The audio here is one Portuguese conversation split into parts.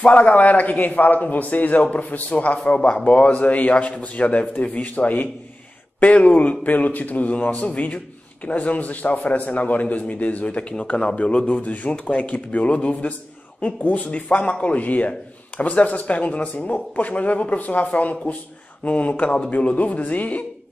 Fala galera, aqui quem fala com vocês é o professor Rafael Barbosa e acho que você já deve ter visto aí pelo, pelo título do nosso vídeo que nós vamos estar oferecendo agora em 2018 aqui no canal Biolodúvidas, junto com a equipe Biolodúvidas, um curso de farmacologia. Aí você deve estar se perguntando assim, poxa, mas eu vou o professor Rafael no curso no, no canal do Biolodúvidas e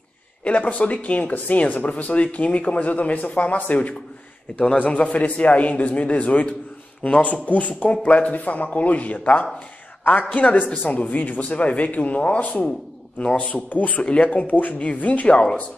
ele é professor de Química. Sim, eu sou professor de Química, mas eu também sou farmacêutico. Então nós vamos oferecer aí em 2018 o nosso curso completo de farmacologia, tá? Aqui na descrição do vídeo você vai ver que o nosso, nosso curso ele é composto de 20 aulas,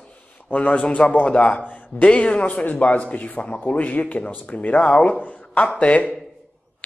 onde nós vamos abordar desde as noções básicas de farmacologia, que é a nossa primeira aula, até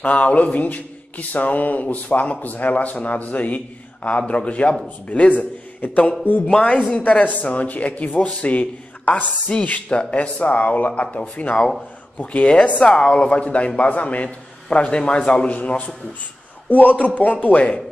a aula 20, que são os fármacos relacionados aí a drogas de abuso, beleza? Então, o mais interessante é que você assista essa aula até o final, porque essa aula vai te dar embasamento para as demais aulas do nosso curso. O outro ponto é,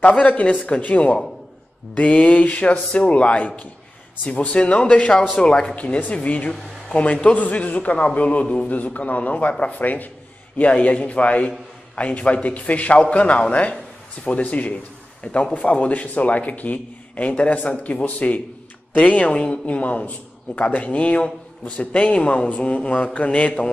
tá vendo aqui nesse cantinho, ó? Deixa seu like. Se você não deixar o seu like aqui nesse vídeo, como em todos os vídeos do canal Biolodúvidas, o canal não vai para frente e aí a gente vai a gente vai ter que fechar o canal, né? Se for desse jeito. Então, por favor, deixa seu like aqui. É interessante que você tenha em mãos um caderninho, você tem em mãos um, uma caneta, um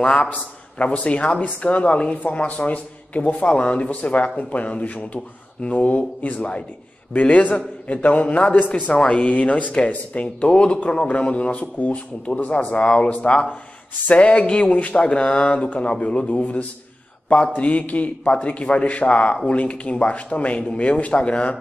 lápis, para você ir rabiscando ali informações que eu vou falando e você vai acompanhando junto no slide. Beleza? Então, na descrição aí, não esquece, tem todo o cronograma do nosso curso, com todas as aulas, tá? Segue o Instagram do canal Biolodúvidas. Patrick, Patrick vai deixar o link aqui embaixo também do meu Instagram.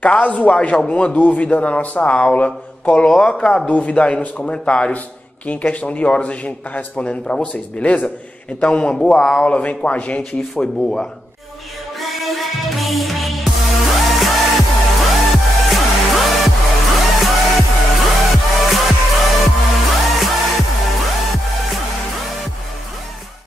Caso haja alguma dúvida na nossa aula, coloca a dúvida aí nos comentários que em questão de horas a gente está respondendo para vocês, beleza? Então, uma boa aula, vem com a gente e foi boa.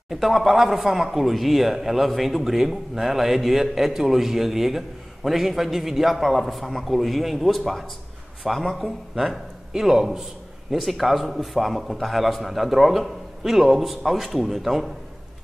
Então a palavra farmacologia, ela vem do grego, né? ela é de etiologia grega, onde a gente vai dividir a palavra farmacologia em duas partes, fármaco né? e logos. Nesse caso, o fármaco está relacionado à droga e logos ao estudo. Então,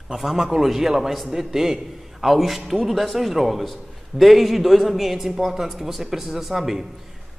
a farmacologia ela vai se deter ao estudo dessas drogas, desde dois ambientes importantes que você precisa saber.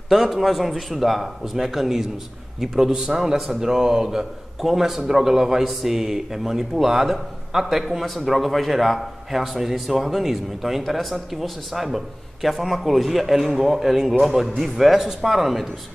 Tanto nós vamos estudar os mecanismos de produção dessa droga, como essa droga ela vai ser é, manipulada, até como essa droga vai gerar reações em seu organismo. Então é interessante que você saiba que a farmacologia ela engloba diversos parâmetros.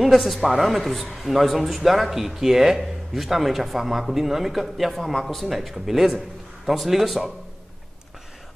Um desses parâmetros nós vamos estudar aqui, que é justamente a farmacodinâmica e a farmacocinética, beleza? Então se liga só.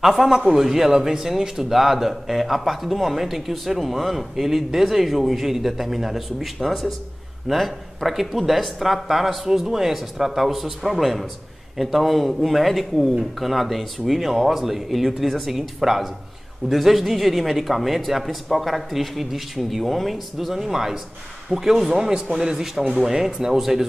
A farmacologia ela vem sendo estudada é, a partir do momento em que o ser humano ele desejou ingerir determinadas substâncias, né, para que pudesse tratar as suas doenças, tratar os seus problemas. Então, o médico canadense William Osley ele utiliza a seguinte frase: o desejo de ingerir medicamentos é a principal característica que distingue homens dos animais. Porque os homens, quando eles estão doentes, né, os seres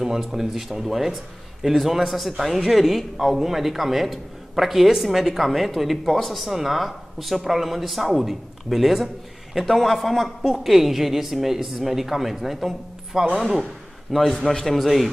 humanos, quando eles estão doentes, eles vão necessitar ingerir algum medicamento para que esse medicamento ele possa sanar o seu problema de saúde, beleza? Então, a forma por que ingerir esse, esses medicamentos, né? Então, falando, nós, nós temos aí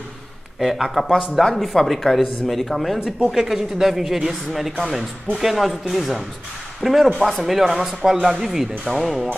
é, a capacidade de fabricar esses medicamentos e por que, que a gente deve ingerir esses medicamentos? Por que nós utilizamos? Primeiro passo é melhorar nossa qualidade de vida. Então,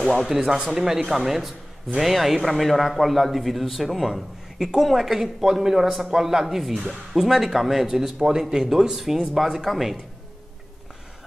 a utilização de medicamentos vem aí para melhorar a qualidade de vida do ser humano. E como é que a gente pode melhorar essa qualidade de vida? Os medicamentos, eles podem ter dois fins basicamente.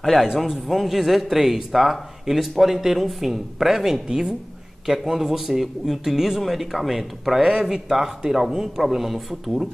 Aliás, vamos, vamos dizer três, tá? Eles podem ter um fim preventivo, que é quando você utiliza o medicamento para evitar ter algum problema no futuro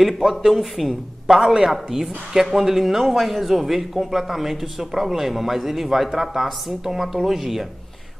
ele pode ter um fim paliativo, que é quando ele não vai resolver completamente o seu problema, mas ele vai tratar a sintomatologia.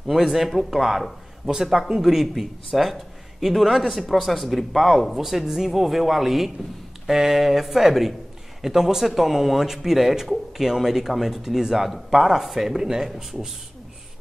Um exemplo claro: você está com gripe, certo? E durante esse processo gripal, você desenvolveu ali é, febre. Então você toma um antipirético, que é um medicamento utilizado para a febre, né? Os, os,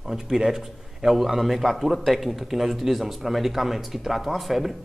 os antipiréticos é a nomenclatura técnica que nós utilizamos para medicamentos que tratam a febre.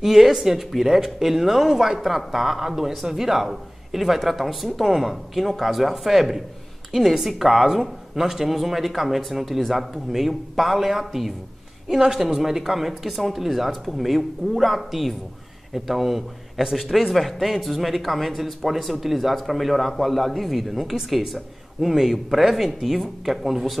E esse antipirético, ele não vai tratar a doença viral, ele vai tratar um sintoma, que no caso é a febre. E nesse caso, nós temos um medicamento sendo utilizado por meio paliativo. E nós temos medicamentos que são utilizados por meio curativo. Então, essas três vertentes, os medicamentos eles podem ser utilizados para melhorar a qualidade de vida. Nunca esqueça, um meio preventivo, que é quando você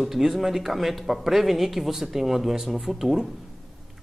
utiliza o medicamento para prevenir que você tenha uma doença no futuro,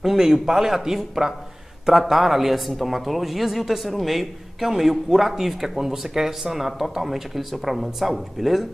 um meio paliativo para tratar ali as sintomatologias e o terceiro meio, que é o meio curativo, que é quando você quer sanar totalmente aquele seu problema de saúde, beleza?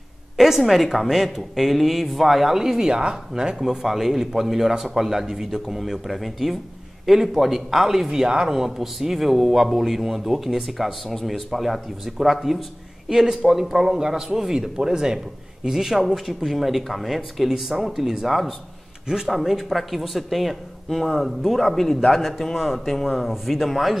Esse medicamento, ele vai aliviar, né, como eu falei, ele pode melhorar sua qualidade de vida como meio preventivo, ele pode aliviar uma possível ou abolir uma dor, que nesse caso são os meios paliativos e curativos, e eles podem prolongar a sua vida. Por exemplo, existem alguns tipos de medicamentos que eles são utilizados justamente para que você tenha uma durabilidade, né, tenha, uma, tenha uma vida mais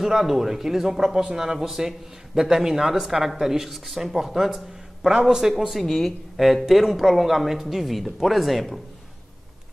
duradoura, que eles vão proporcionar a você determinadas características que são importantes para você conseguir é, ter um prolongamento de vida. Por exemplo,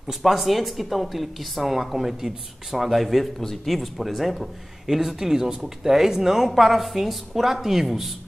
os pacientes que, tão, que são acometidos, que são HIV positivos, por exemplo, eles utilizam os coquetéis não para fins curativos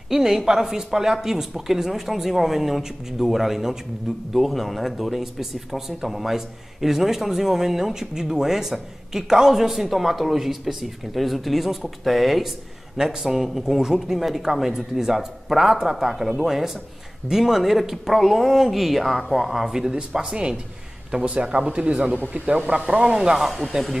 e nem para fins paliativos, porque eles não estão desenvolvendo nenhum tipo de dor, além não tipo de dor não, né? Dor em específico é um sintoma, mas eles não estão desenvolvendo nenhum tipo de doença que cause uma sintomatologia específica. Então eles utilizam os coquetéis, né, que são um conjunto de medicamentos utilizados para tratar aquela doença, de maneira que prolongue a, a vida desse paciente. Então você acaba utilizando o coquetel para prolongar o tempo de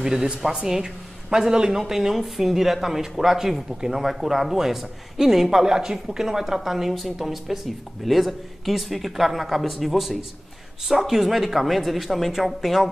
vida desse paciente mas ele ali não tem nenhum fim diretamente curativo, porque não vai curar a doença. E nem paliativo, porque não vai tratar nenhum sintoma específico, beleza? Que isso fique claro na cabeça de vocês. Só que os medicamentos, eles também têm,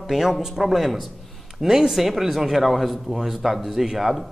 têm alguns problemas. Nem sempre eles vão gerar o, resu o resultado desejado.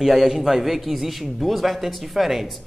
E aí a gente vai ver que existem duas vertentes diferentes.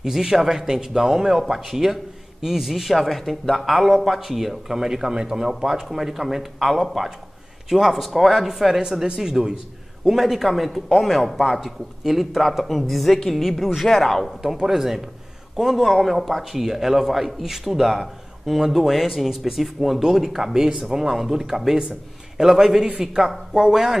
Existe a vertente da homeopatia e existe a vertente da alopatia, que é o medicamento homeopático e o medicamento alopático. Tio Rafa, qual é a diferença desses dois? O medicamento homeopático, ele trata um desequilíbrio geral. Então, por exemplo, quando a homeopatia ela vai estudar uma doença em específico, uma dor de cabeça, vamos lá, uma dor de cabeça, ela vai verificar qual é a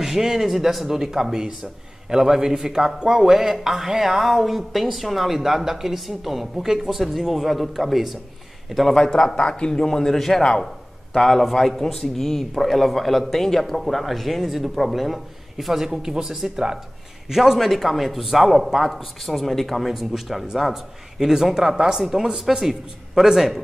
gênese dessa dor de cabeça. Ela vai verificar qual é a real intencionalidade daquele sintoma. Por que, que você desenvolveu a dor de cabeça? Então ela vai tratar aquilo de uma maneira geral. Tá? Ela vai conseguir, ela, ela tende a procurar a gênese do problema e fazer com que você se trate. Já os medicamentos alopáticos, que são os medicamentos industrializados, eles vão tratar sintomas específicos. Por exemplo,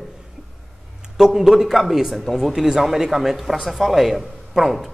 estou com dor de cabeça, então vou utilizar um medicamento para cefaleia. Pronto.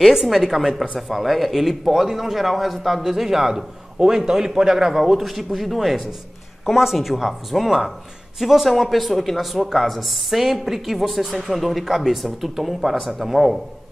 Esse medicamento para cefaleia, ele pode não gerar o resultado desejado, ou então ele pode agravar outros tipos de doenças. Como assim, tio Rafos? Vamos lá. Se você é uma pessoa que na sua casa, sempre que você sente uma dor de cabeça, tu toma um paracetamol,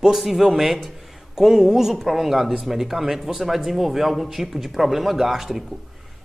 possivelmente com o uso prolongado desse medicamento, você vai desenvolver algum tipo de problema gástrico.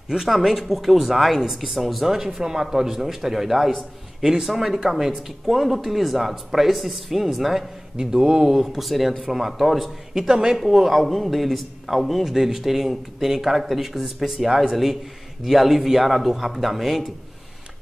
Justamente porque os AINES, que são os anti-inflamatórios não esteroidais, eles são medicamentos que, quando utilizados para esses fins, né, de dor, por serem anti-inflamatórios, e também por algum deles, alguns deles terem, terem características especiais ali de aliviar a dor rapidamente,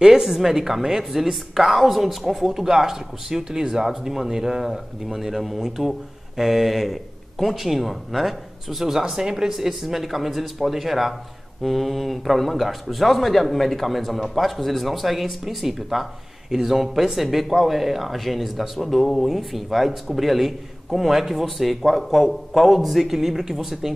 esses medicamentos eles causam desconforto gástrico se utilizados de maneira, de maneira muito é, contínua, né? Se você usar sempre, esses medicamentos eles podem gerar um problema gástrico. Já os medicamentos homeopáticos, eles não seguem esse princípio, tá? Eles vão perceber qual é a gênese da sua dor, enfim, vai descobrir ali como é que você, qual, qual, qual o desequilíbrio que você tem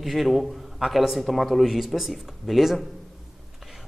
que gerou aquela sintomatologia específica, beleza?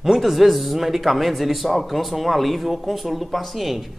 Muitas vezes os medicamentos eles só alcançam um alívio ou consolo do paciente.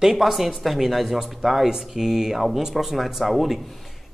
Tem pacientes terminais em hospitais que alguns profissionais de saúde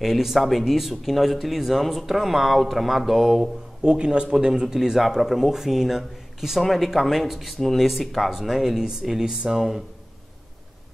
eles sabem disso, que nós utilizamos o tramal, o tramadol, ou que nós podemos utilizar a própria morfina, que são medicamentos que nesse caso, né, eles, eles são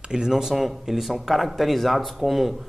eles não são eles são caracterizados como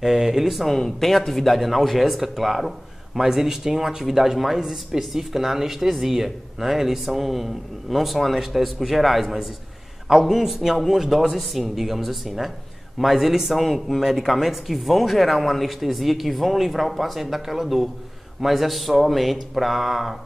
é, eles são têm atividade analgésica, claro, mas eles têm uma atividade mais específica na anestesia, né? Eles são não são anestésicos gerais, mas alguns em algumas doses sim, digamos assim, né? Mas eles são medicamentos que vão gerar uma anestesia, que vão livrar o paciente daquela dor, mas é somente para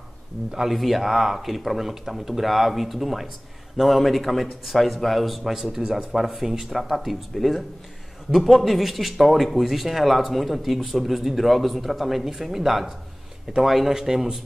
aliviar aquele problema que está muito grave e tudo mais. Não é um medicamento que vai, vai ser utilizado para fins tratativos, beleza? Do ponto de vista histórico, existem relatos muito antigos sobre o uso de drogas no tratamento de enfermidades. Então aí nós temos,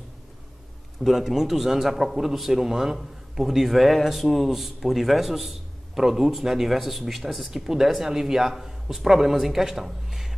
durante muitos anos, a procura do ser humano por diversos, por diversos produtos, né, diversas substâncias que pudessem aliviar os problemas em questão.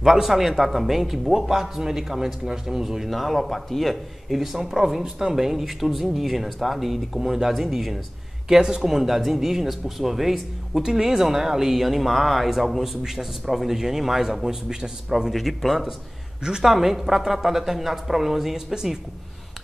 Vale salientar também que boa parte dos medicamentos que nós temos hoje na alopatia, eles são provindos também de estudos indígenas, tá? de, de comunidades indígenas, que essas comunidades indígenas, por sua vez, utilizam né, ali animais, algumas substâncias provindas de animais, algumas substâncias provindas de plantas, justamente para tratar determinados problemas em específico.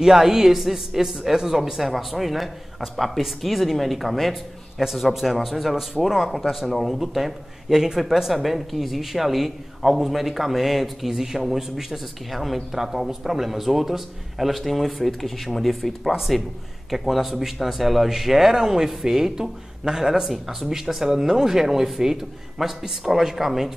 E aí esses, esses, essas observações, né, a, pesquisa de medicamentos, essas observações elas foram acontecendo ao longo do tempo e a gente foi percebendo que existe ali alguns medicamentos, que existem algumas substâncias que realmente tratam alguns problemas. Outras, elas têm um efeito que a gente chama de efeito placebo, que é quando a substância ela gera um efeito, na realidade assim, a substância ela não gera um efeito, mas psicologicamente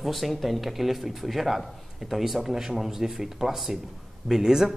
você entende que aquele efeito foi gerado. Então isso é o que nós chamamos de efeito placebo. Beleza?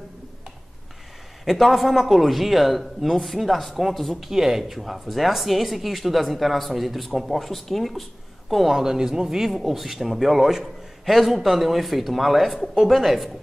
Então a farmacologia, no fim das contas, o que é, tio Rafas? É a ciência que estuda as interações entre os compostos químicos com o organismo vivo ou sistema biológico, resultando em um efeito maléfico ou benéfico.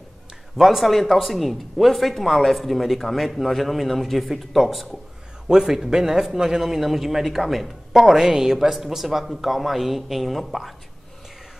Vale salientar o seguinte: o efeito maléfico de um medicamento nós denominamos de efeito tóxico. O efeito benéfico nós denominamos de medicamento. Porém, eu peço que você vá com calma aí em uma parte.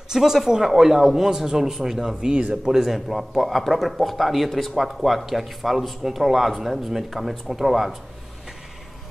Se você for olhar algumas resoluções da Anvisa, por exemplo, a, a própria portaria 344, que é a que fala dos controlados, né, dos medicamentos controlados.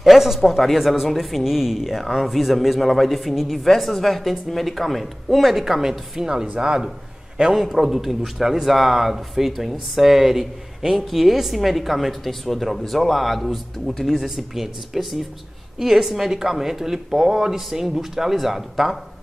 Essas portarias elas vão definir, é, a Anvisa mesmo ela vai definir diversas vertentes de medicamento. O medicamento finalizado é um produto industrializado, feito em série, em que esse medicamento tem sua droga isolada, utiliza recipientes específicos e esse medicamento ele pode ser industrializado, tá?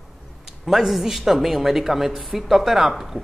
Mas existe também um medicamento fitoterápico,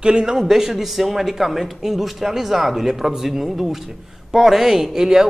que ele não deixa de ser um medicamento industrializado, ele é produzido na indústria. Porém, ele é,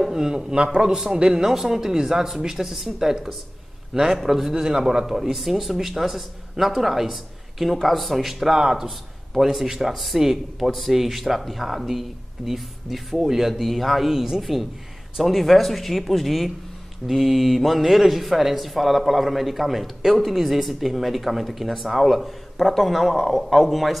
na produção dele não são utilizadas substâncias sintéticas, né, produzidas em laboratório, e sim substâncias naturais, que no caso são extratos, podem ser extrato seco, pode ser extrato de, de, de folha, de raiz, enfim. São diversos tipos de de maneiras diferentes de falar da palavra medicamento. Eu utilizei esse termo medicamento aqui nessa aula para tornar algo mais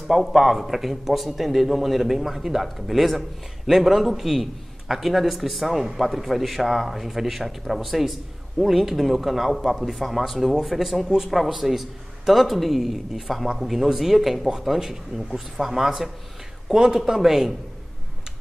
palpável, para que a gente possa entender de uma maneira bem mais didática, beleza? Lembrando que aqui na descrição, o Patrick vai deixar, a gente vai deixar aqui para vocês o link do meu canal, Papo de Farmácia, onde eu vou oferecer um curso para vocês, tanto de, de farmacognosia, que é importante no curso de farmácia, quanto também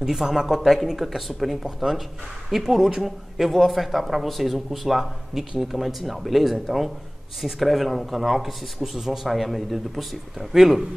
de farmacotécnica, que é super importante. E por último, eu vou ofertar para vocês um curso lá de química medicinal, beleza? Então, se inscreve lá no canal que esses cursos vão sair à medida do possível, tranquilo?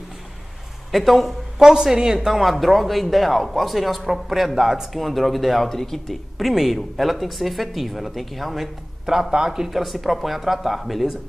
Então, qual seria então a droga ideal? Quais seriam as propriedades que uma droga ideal teria que ter? Primeiro, ela tem que ser efetiva, ela tem que realmente tratar aquilo que ela se propõe a tratar, beleza?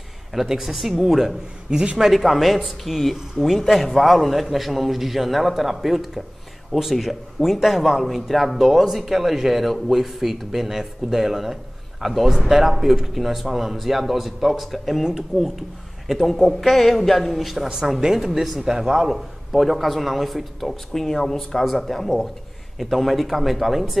Ela tem que ser segura. Existem medicamentos que o intervalo, né, que nós chamamos de janela terapêutica, ou seja, o intervalo entre a dose que ela gera o efeito benéfico dela, né? A dose terapêutica que nós falamos e a dose tóxica é muito curto. Então, qualquer erro de administração dentro desse intervalo pode ocasionar um efeito tóxico e, em alguns casos, até a morte. Então, o medicamento, além de ser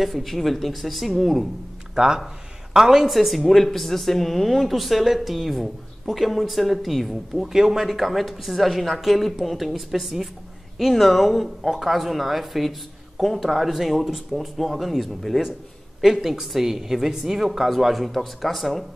efetivo, ele tem que ser seguro, tá? Além de ser seguro, ele precisa ser muito seletivo. Por que muito seletivo? Porque o medicamento precisa agir naquele ponto em específico e não ocasionar efeitos contrários em outros pontos do organismo, beleza? Ele tem que ser reversível caso haja intoxicação,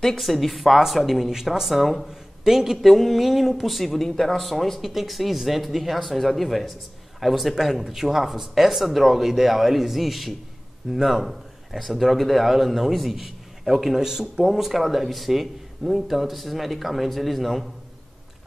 tem que ser de fácil administração, tem que ter um mínimo possível de interações e tem que ser isento de reações adversas. Aí você pergunta, tio Rafa, essa droga ideal, ela existe? Não. Essa droga ideal, ela não existe. É o que nós supomos que ela deve ser, no entanto, esses medicamentos, eles não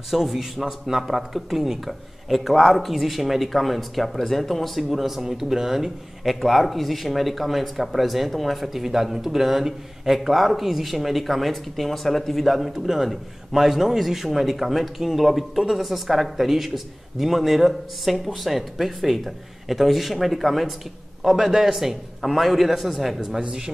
são vistos na, na prática clínica. É claro que existem medicamentos que apresentam uma segurança muito grande, é claro que existem medicamentos que apresentam uma efetividade muito grande, é claro que existem medicamentos que têm uma seletividade muito grande, mas não existe um medicamento que englobe todas essas características de maneira 100% perfeita. Então existem medicamentos que obedecem a maioria dessas regras, mas existem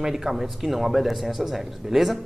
medicamentos que não obedecem a essas regras, beleza?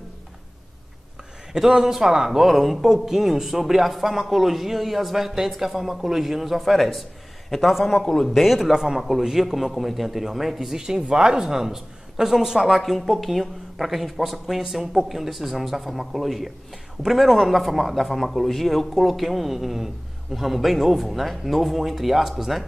Então nós vamos falar agora um pouquinho sobre a farmacologia e as vertentes que a farmacologia nos oferece. Então farmacologia, dentro da farmacologia, como eu comentei anteriormente, existem vários ramos. Nós vamos falar aqui um pouquinho para que a gente possa conhecer um pouquinho desses ramos da farmacologia. O primeiro ramo da, farma, da farmacologia, eu coloquei um, um, um ramo bem novo, né? Novo entre aspas, né?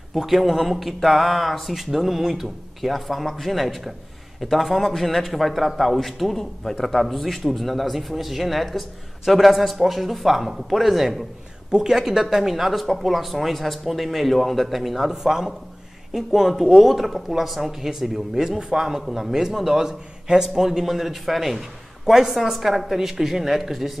Porque é um ramo que está se estudando muito, que é a farmacogenética. Então a farmacogenética vai tratar o estudo, vai tratar dos estudos, né, das influências genéticas sobre as respostas do fármaco. Por exemplo, por que é que determinadas populações respondem melhor a um determinado fármaco, enquanto outra população que recebeu o mesmo fármaco na mesma dose responde de maneira diferente? quais são as características genéticas desse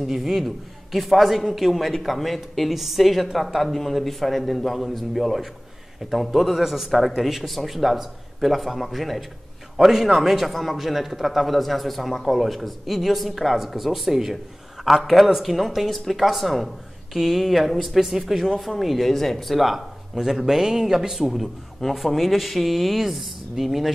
indivíduo que fazem com que o medicamento ele seja tratado de maneira diferente dentro do organismo biológico. Então, todas essas características são estudadas pela farmacogenética. Originalmente, a farmacogenética tratava das reações farmacológicas idiosincrásicas, ou seja, aquelas que não têm explicação, que eram específicas de uma família. Exemplo, sei lá, um exemplo bem absurdo. Uma família X de Minas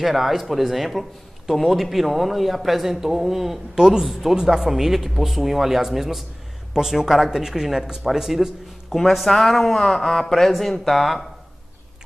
Gerais, por exemplo, tomou dipirona e apresentou um, todos, todos da família que possuíam ali as mesmas possuíam características genéticas parecidas, começaram a, a apresentar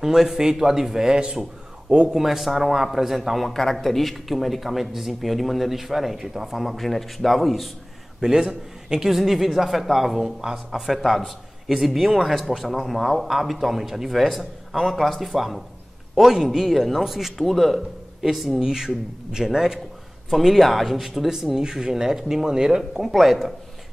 um efeito adverso ou começaram a apresentar uma característica que o medicamento desempenhou de maneira diferente. Então a farmacogenética estudava isso, beleza? Em que os indivíduos afetavam, afetados exibiam uma resposta normal, habitualmente adversa, a uma classe de fármaco. Hoje em dia não se estuda esse nicho genético familiar, a gente estuda esse nicho genético de maneira completa.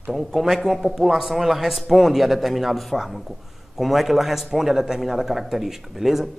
Então, como é que uma população ela responde a determinado fármaco? Como é que ela responde a determinada característica, beleza?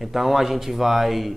Então, a gente vai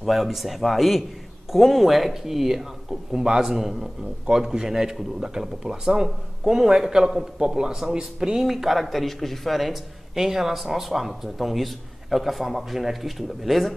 vai observar aí como é que, com base no, no, código genético do, daquela população, como é que aquela população exprime características diferentes em relação aos fármacos. Então, isso é o que a farmacogenética estuda, beleza?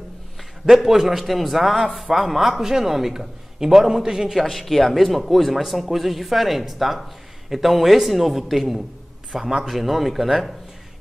Depois nós temos a farmacogenômica. Embora muita gente ache que é a mesma coisa, mas são coisas diferentes, tá? Então, esse novo termo farmacogenômica, né?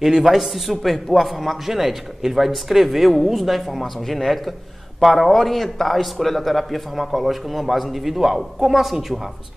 Ele vai se superpor à farmacogenética. Ele vai descrever o uso da informação genética para orientar a escolha da terapia farmacológica numa base individual. Como assim, tio Rafos?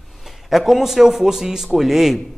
É como se eu fosse escolher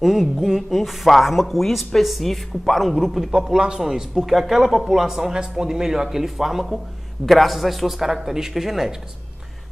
um, um, um, fármaco específico para um grupo de populações, porque aquela população responde melhor àquele fármaco graças às suas características genéticas.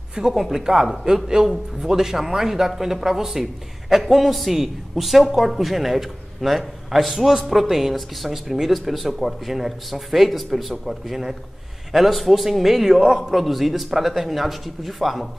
Ficou complicado? Eu, eu vou deixar mais didático ainda para você. É como se o seu código genético, né, as suas proteínas que são exprimidas pelo seu código genético, são feitas pelo seu código genético, elas fossem melhor produzidas para determinados tipos de fármaco.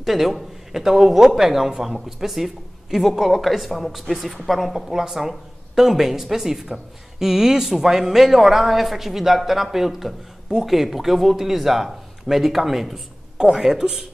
Entendeu? Então eu vou pegar um fármaco específico, e vou colocar esse fármaco específico para uma população também específica. E isso vai melhorar a efetividade terapêutica. Por quê? Porque eu vou utilizar medicamentos corretos,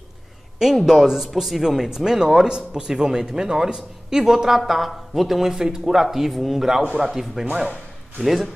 em doses possivelmente menores, possivelmente menores, e vou tratar, vou ter um efeito curativo, um grau curativo bem maior. Beleza?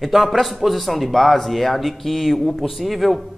Então a pressuposição de base é a de que o possível,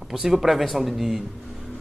a possível prevenção de, de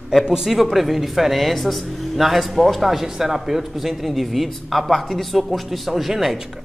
é possível prever diferenças na resposta a agentes terapêuticos entre indivíduos a partir de sua constituição genética.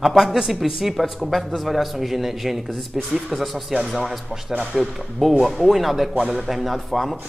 A partir desse princípio, a descoberta das variações gênicas específicas associadas a uma resposta terapêutica boa ou inadequada a determinado fármaco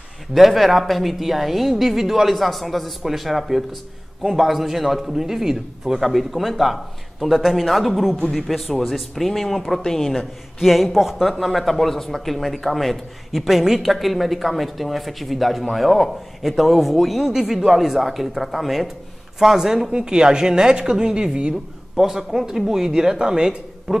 deverá permitir a individualização das escolhas terapêuticas com base no genótipo do indivíduo. Foi o que eu acabei de comentar. Então, determinado grupo de pessoas exprimem uma proteína que é importante na metabolização daquele medicamento e permite que aquele medicamento tenha uma efetividade maior, então eu vou individualizar aquele tratamento, fazendo com que a genética do indivíduo possa contribuir diretamente para o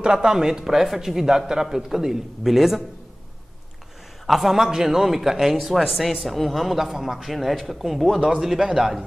tratamento, para a efetividade terapêutica dele. Beleza? A farmacogenômica é, em sua essência, um ramo da farmacogenética com boa dose de liberdade.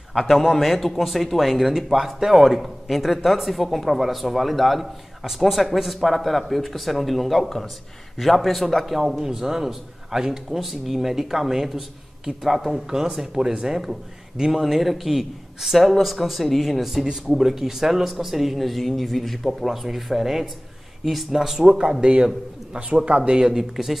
Até o momento, o conceito é, em grande parte, teórico. Entretanto, se for comprovada a sua validade, as consequências paraterapêuticas serão de longo alcance. Já pensou daqui a alguns anos a gente conseguir medicamentos que tratam câncer, por exemplo, de maneira que células cancerígenas, se descubra que células cancerígenas de indivíduos de populações diferentes, e na sua cadeia, na sua cadeia de, porque vocês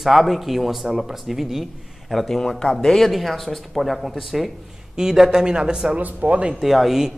sabem que uma célula para se dividir, ela tem uma cadeia de reações que podem acontecer e determinadas células podem ter aí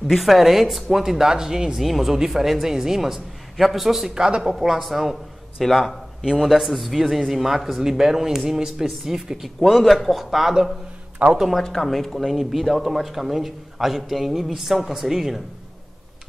diferentes quantidades de enzimas ou diferentes enzimas. Já pensou se cada população, sei lá, em uma dessas vias enzimáticas libera uma enzima específica que quando é cortada, automaticamente, quando é inibida, automaticamente a gente tem a inibição cancerígena?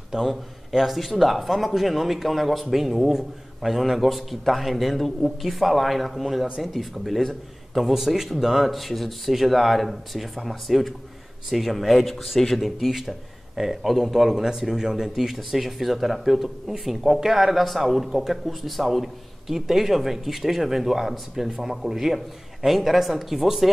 Então, é assim estudar. A farmacogenômica é um negócio bem novo, mas é um negócio que está rendendo o que falar aí na comunidade científica, beleza? Então você estudante, seja da área, seja farmacêutico, seja médico, seja dentista, é, odontólogo, né, cirurgião dentista, seja fisioterapeuta, enfim, qualquer área da saúde, qualquer curso de saúde que esteja, que esteja vendo a disciplina de farmacologia, é interessante que você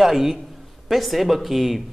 aí perceba que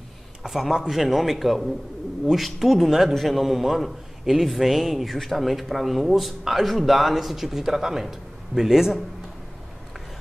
a farmacogenômica, o, o estudo né, do genoma humano, ele vem justamente para nos ajudar nesse tipo de tratamento. Beleza?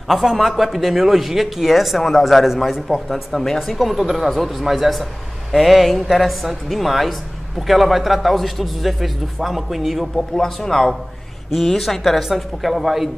A farmacoepidemiologia, que essa é uma das áreas mais importantes também, assim como todas as outras, mas essa é interessante demais, porque ela vai tratar os estudos dos efeitos do fármaco em nível populacional. E isso é interessante porque ela vai,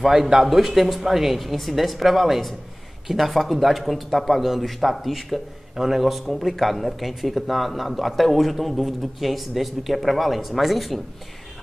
vai dar dois termos pra gente, incidência e prevalência. Que na faculdade, quando tu tá pagando estatística, é um negócio complicado, né? Porque a gente fica na, na, até hoje eu tenho dúvida do que é incidência do que é prevalência. Mas enfim,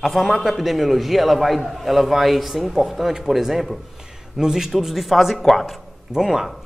a farmacoepidemiologia ela vai, ela vai ser importante, por exemplo, nos estudos de fase 4. Vamos lá.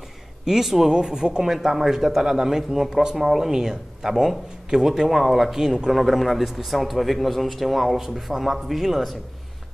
Isso eu vou, vou, comentar mais detalhadamente numa próxima aula minha, tá bom? Que eu vou ter uma aula aqui no cronograma na descrição, tu vai ver que nós vamos ter uma aula sobre farmacovigilância.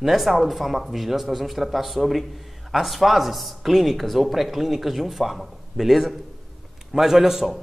Nessa aula de farmacovigilância nós vamos tratar sobre as fases clínicas ou pré-clínicas de um fármaco, beleza? Mas olha só,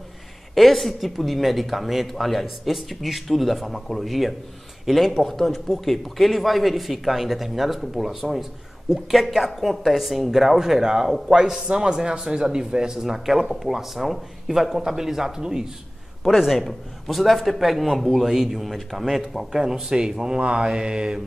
esse tipo de medicamento, aliás, esse tipo de estudo da farmacologia, ele é importante por quê? Porque ele vai verificar em determinadas populações o que é que acontece em grau geral, quais são as reações adversas naquela população e vai contabilizar tudo isso. Por exemplo, você deve ter pego uma bula aí de um medicamento qualquer, não sei, vamos lá, é,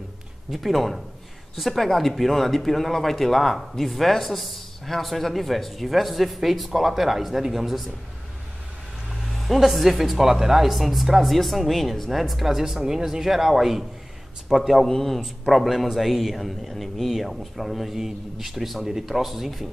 dipirona. Se você pegar a dipirona, a dipirona ela vai ter lá diversas reações adversas, diversos efeitos colaterais, né, digamos assim. Um desses efeitos colaterais são discrasias sanguíneas, né, discrasias sanguíneas em geral aí você pode ter alguns problemas aí, anemia, alguns problemas de destruição de eritrócitos, enfim.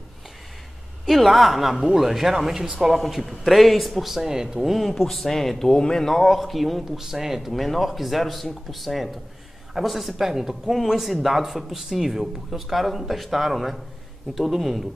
E lá na bula, geralmente eles colocam tipo 3%, 1%, ou menor que 1%, menor que 0,5%. Aí você se pergunta, como esse dado foi possível? Porque os caras não testaram, né? Em todo mundo.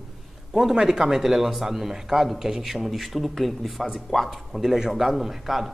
Quando o medicamento ele é lançado no mercado, que a gente chama de estudo clínico de fase 4, quando ele é jogado no mercado,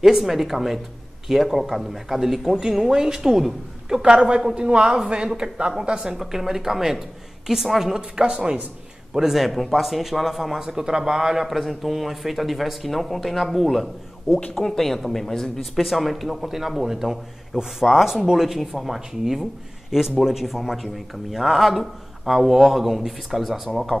esse medicamento que é colocado no mercado, ele continua em estudo. Porque o cara vai continuar vendo o que é está acontecendo com aquele medicamento, que são as notificações. Por exemplo, um paciente lá na farmácia que eu trabalho apresentou um efeito adverso que não contém na bula, ou que contenha também, mas especialmente que não contém na bula. Então, eu faço um boletim informativo, esse boletim informativo é encaminhado ao órgão de fiscalização local,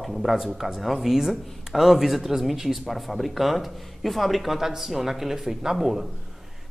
que no Brasil o caso é a Anvisa. A Anvisa transmite isso para o fabricante e o fabricante adiciona aquele efeito na bula.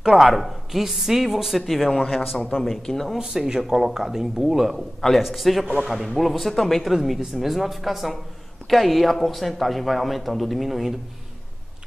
Claro que se você tiver uma reação também que não seja colocada em bula, aliás, que seja colocada em bula, você também transmite essa mesma notificação, porque aí a porcentagem vai aumentando ou diminuindo.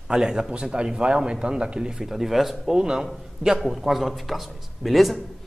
Aliás, a porcentagem vai aumentando daquele efeito adverso ou não, de acordo com as notificações, beleza?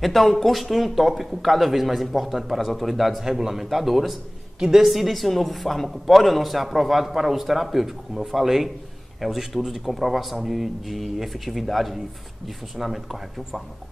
Então, constitui um tópico cada vez mais importante para as autoridades regulamentadoras que decidem se o novo fármaco pode ou não ser aprovado para uso terapêutico. Como eu falei, é, os estudos de comprovação de, de efetividade, de, de, funcionamento correto de um fármaco.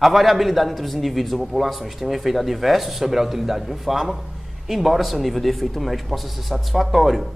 A variabilidade entre os indivíduos ou populações tem um efeito adverso sobre a utilidade de um fármaco, embora seu nível de efeito médio possa ser satisfatório.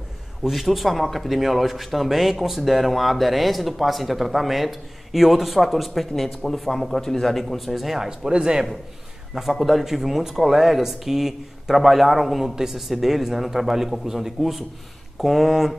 Os estudos farmacoepidemiológicos também consideram a aderência do paciente ao tratamento e outros fatores pertinentes quando o fármaco é utilizado em condições reais. Por exemplo, na faculdade eu tive muitos colegas que trabalharam no TCC deles, né, no trabalho de conclusão de curso, com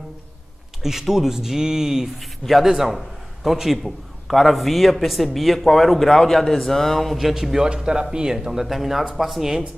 estudos de, de adesão. Então, tipo, o cara via, percebia qual era o grau de adesão de antibiótico terapia. Então, determinados pacientes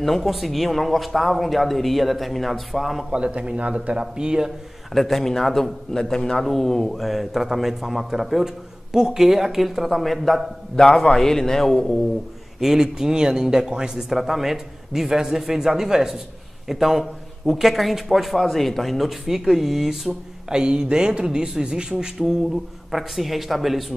não conseguiam, não gostavam de aderir a determinados fármacos, a determinada terapia, a determinado, determinado é, tratamento farmacoterapêutico, porque aquele tratamento dava a ele, né, ou, ou ele tinha, em decorrência desse tratamento, diversos efeitos adversos. Então, o que é que a gente pode fazer? Então a gente notifica isso, aí dentro disso existe um estudo para que se restabeleça um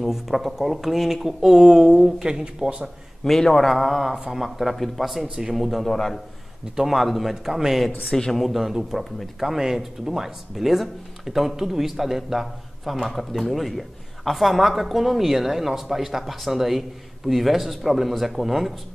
novo protocolo clínico ou que a gente possa melhorar a farmacoterapia do paciente, seja mudando o horário de tomada do medicamento, seja mudando o próprio medicamento e tudo mais, beleza? Então tudo isso está dentro da farmacoepidemiologia. A farmacoeconomia, né? Nosso país está passando aí por diversos problemas econômicos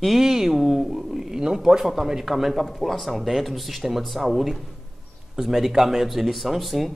e, o, e não pode faltar medicamento para a população. Dentro do sistema de saúde, os medicamentos, eles são sim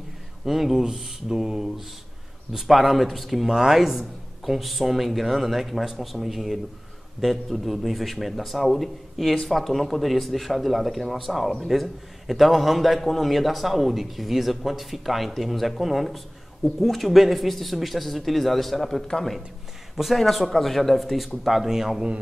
um dos, dos, dos parâmetros que mais consomem grana, né, que mais consomem dinheiro dentro do, do, investimento da saúde e esse fator não poderia ser deixado de lado aqui na nossa aula, beleza? Então é o ramo da economia da saúde, que visa quantificar em termos econômicos o custo e o benefício de substâncias utilizadas terapeuticamente. Você aí na sua casa já deve ter escutado em algum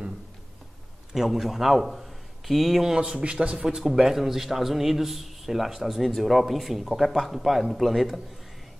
em algum jornal que uma substância foi descoberta nos Estados Unidos, sei lá, Estados Unidos, Europa, enfim, qualquer parte do, do planeta,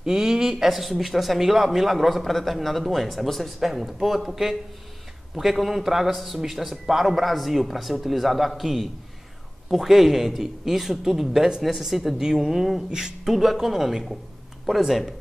e essa substância é milagrosa para determinada doença. Aí você se pergunta, pô, por que, por que, que eu não trago essa substância para o Brasil, para ser utilizado aqui? Porque, gente, isso tudo necessita de um estudo econômico. Por exemplo,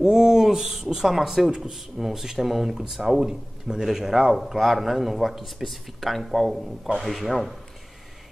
os, os farmacêuticos no Sistema Único de Saúde, de maneira geral, claro, né, não vou aqui especificar em qual, em qual região,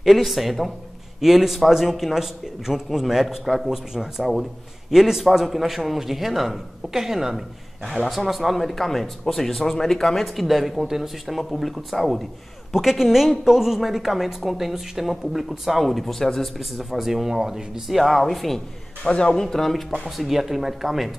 eles sentam e eles fazem o que nós, junto com os médicos, claro, com os profissionais de saúde, e eles fazem o que nós chamamos de RENAME. O que é RENAME? É a Relação Nacional de Medicamentos. Ou seja, são os medicamentos que devem conter no sistema público de saúde. Por que, que nem todos os medicamentos contêm no sistema público de saúde? Você às vezes precisa fazer uma ordem judicial, enfim, fazer algum trâmite para conseguir aquele medicamento.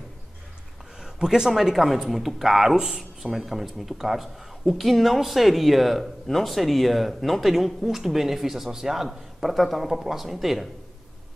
Porque são medicamentos muito caros, são medicamentos muito caros, o que não seria, não seria, não teria um custo-benefício associado para tratar uma população inteira.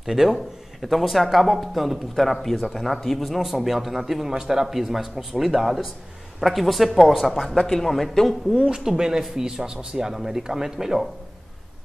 Entendeu? Então você acaba optando por terapias alternativas, não são bem alternativas, mas terapias mais consolidadas, para que você possa, a partir daquele momento, ter um custo-benefício associado ao medicamento melhor.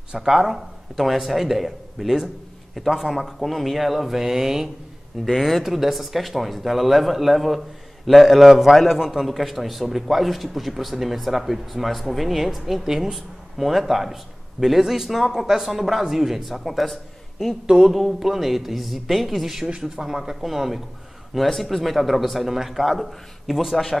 Sacaram? Então essa é a ideia, beleza? Então a farmacoeconomia ela vem dentro dessas questões. Então ela leva, leva, ela vai levantando questões sobre quais os tipos de procedimentos terapêuticos mais convenientes em termos monetários. Beleza? Isso não acontece só no Brasil, gente. Isso acontece em todo o planeta. E tem que existir um estudo farmacoeconômico. Não é simplesmente a droga sair no mercado e você achar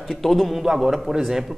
que todo mundo agora, por exemplo,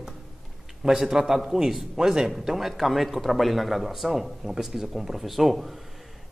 vai ser tratado com isso. Um exemplo, tem um medicamento que eu trabalhei na graduação, uma pesquisa com um professor,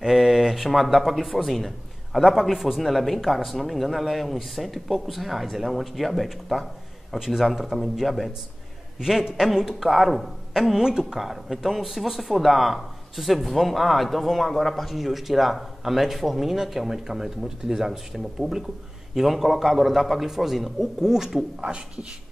é, chamado dapaglifosina. A dapaglifosina ela é bem cara, se não me engano, ela é uns cento e poucos reais. Ela é um antidiabético, tá? É utilizado no tratamento de diabetes. Gente, é muito caro. É muito caro. Então, se você for dar. Se você vamos, ah, então vamos agora a partir de hoje tirar a metformina, que é um medicamento muito utilizado no sistema público, e vamos colocar agora a dapaglifosina. O custo, acho que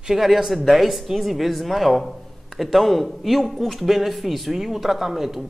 chegaria a ser 10, 15 vezes maior. Então, e o custo-benefício? E o tratamento?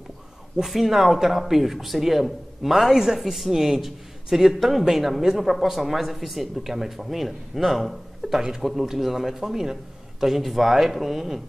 O final terapêutico seria mais eficiente? Seria também, na mesma proporção, mais eficiente do que a metformina? Não. Então a gente continua utilizando a metformina. Então a gente vai para um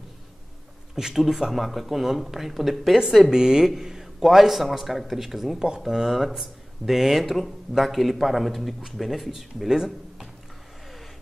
estudo farmacoeconômico para a gente poder perceber quais são as características importantes dentro daquele parâmetro de custo-benefício, beleza?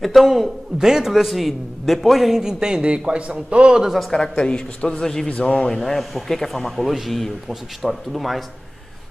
Então, dentro desse, depois de a gente entender quais são todas as características, todas as divisões, né, por que, que é farmacologia, o conceito histórico e tudo mais,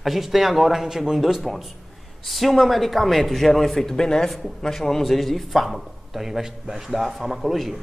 a gente tem agora, a gente chegou em dois pontos. Se o meu medicamento gera um efeito benéfico, nós chamamos eles de fármaco. Então a gente vai, vai estudar farmacologia.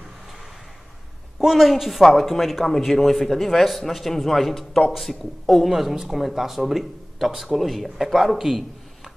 Quando a gente fala que o medicamento gera um efeito adverso, nós temos um agente tóxico, ou nós vamos comentar sobre toxicologia. É claro que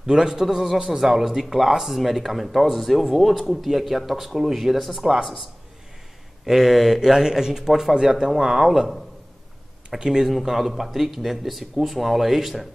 durante todas as nossas aulas de classes medicamentosas, eu vou discutir aqui a toxicologia dessas classes. É, a gente pode fazer até uma aula, aqui mesmo no canal do Patrick, dentro desse curso, uma aula extra,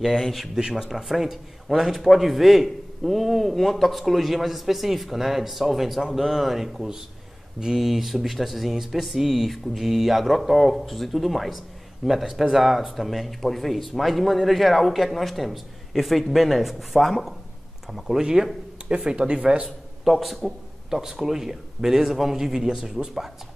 e aí a gente deixa mais para frente, onde a gente pode ver o, uma toxicologia mais específica, né? De solventes orgânicos, de substâncias em específico, de agrotóxicos e tudo mais metais pesados também, a gente pode ver isso. Mas de maneira geral, o que é que nós temos? Efeito benéfico, fármaco, farmacologia, efeito adverso, tóxico, toxicologia. Beleza? Vamos dividir essas duas partes.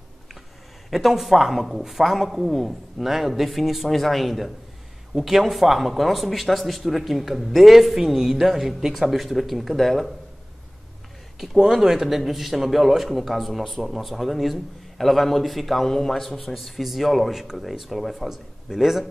Então, fármaco, fármaco, né, definições ainda. O que é um fármaco? É uma substância de estrutura química definida, a gente tem que saber a estrutura química dela, que quando entra dentro de um sistema biológico, no caso do nosso, nosso organismo, ela vai modificar uma ou mais funções fisiológicas. É isso que ela vai fazer, beleza?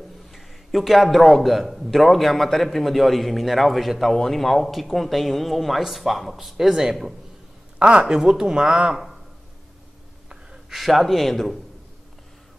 E o que é a droga? Droga é a matéria-prima de origem mineral, vegetal ou animal que contém um ou mais fármacos. Exemplo: Ah, eu vou tomar chá de endro.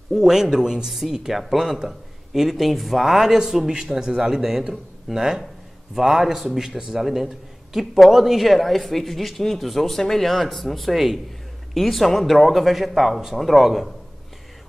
O endro em si, que é a planta, ele tem várias substâncias ali dentro, né? Várias substâncias ali dentro que podem gerar efeitos distintos ou semelhantes, não sei. Isso é uma droga vegetal, isso é uma droga.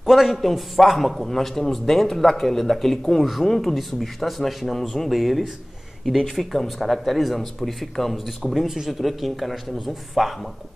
Quando a gente tem um fármaco, nós temos dentro daquele, daquele conjunto de substâncias, nós tiramos um deles, identificamos, caracterizamos, purificamos, descobrimos sua estrutura química, nós temos um fármaco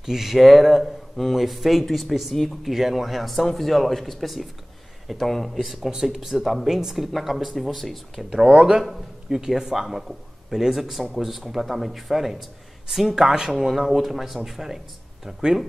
que gera um efeito específico, que gera uma reação fisiológica específica. Então, esse conceito precisa estar bem descrito na cabeça de vocês, o que é droga e o que é fármaco. Beleza? Que são coisas completamente diferentes. Se encaixam uma na outra, mas são diferentes. Tranquilo?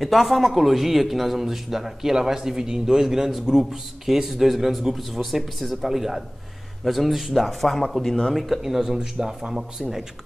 Então a farmacologia que nós vamos estudar aqui, ela vai se dividir em dois grandes grupos, que esses dois grandes grupos você precisa estar ligado. Nós vamos estudar a farmacodinâmica e nós vamos estudar farmacocinética.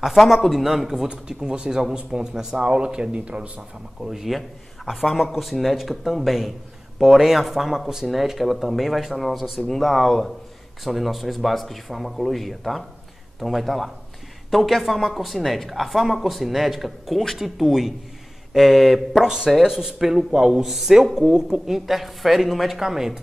A farmacodinâmica, eu vou discutir com vocês alguns pontos nessa aula, que é de introdução à farmacologia. A farmacocinética também. Porém, a farmacocinética ela também vai estar na nossa segunda aula, que são de noções básicas de farmacologia, tá? Então vai estar lá. Então, o que é farmacocinética? A farmacocinética constitui é, processos pelo qual o seu corpo interfere no medicamento.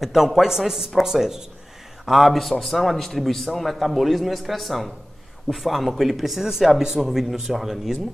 Então, quais são esses processos? A absorção, a distribuição, o metabolismo e a excreção. O fármaco ele precisa ser absorvido no seu organismo,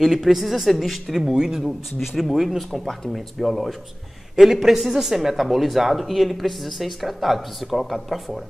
ele precisa ser distribuído, distribuído nos compartimentos biológicos, ele precisa ser metabolizado e ele precisa ser excretado, precisa ser colocado para fora.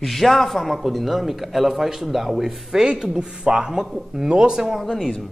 Já a farmacodinâmica, ela vai estudar o efeito do fármaco no seu organismo.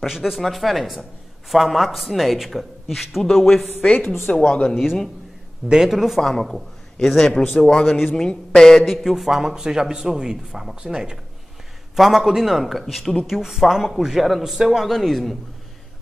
Preste atenção na diferença. Farmacocinética estuda o efeito do seu organismo dentro do fármaco. Exemplo, o seu organismo impede que o fármaco seja absorvido. Farmacocinética. Farmacodinâmica estuda o que o fármaco gera no seu organismo.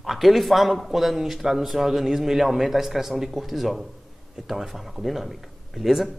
Aquele fármaco, quando é administrado no seu organismo, ele aumenta a excreção de cortisol. Então é farmacodinâmica. Beleza?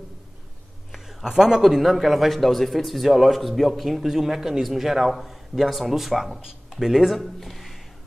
A farmacodinâmica ela vai estudar os efeitos fisiológicos, bioquímicos e o mecanismo geral de ação dos fármacos. Beleza?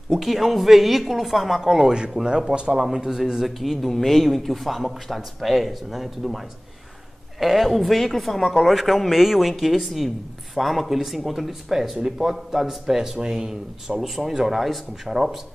O que é um veículo farmacológico, né? Eu posso falar muitas vezes aqui do meio em que o fármaco está disperso, né, tudo mais. É o veículo farmacológico é um meio em que esse fármaco ele se encontra disperso. Ele pode estar disperso em soluções orais, como xaropes.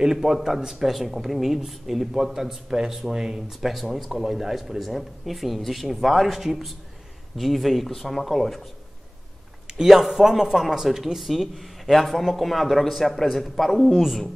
Ele pode estar disperso em comprimidos, ele pode estar disperso em dispersões coloidais, por exemplo. Enfim, existem vários tipos de veículos farmacológicos. E a forma farmacêutica em si é a forma como a droga se apresenta para o uso.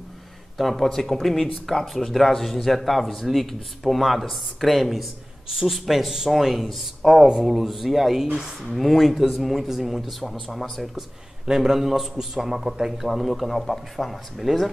Então, pode ser comprimidos, cápsulas, dráseos injetáveis, líquidos, pomadas, cremes, suspensões, óvulos e aí muitas, muitas e muitas formas farmacêuticas. Lembrando do nosso curso farmacotécnico lá no meu canal Papo de Farmácia, beleza?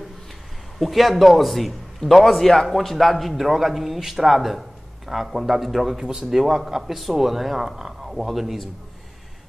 O que é dose? Dose é a quantidade de droga administrada, a quantidade de droga que você deu à, pessoa, né, ao organismo.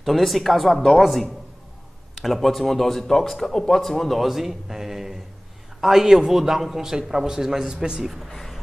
Então, nesse caso, a dose, ela pode ser uma dose tóxica ou pode ser uma dose. É... Aí eu vou dar um conceito para vocês mais específico.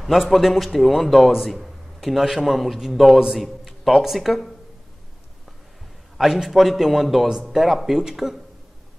Nós podemos ter uma dose que nós chamamos de dose tóxica. A gente pode ter uma dose terapêutica,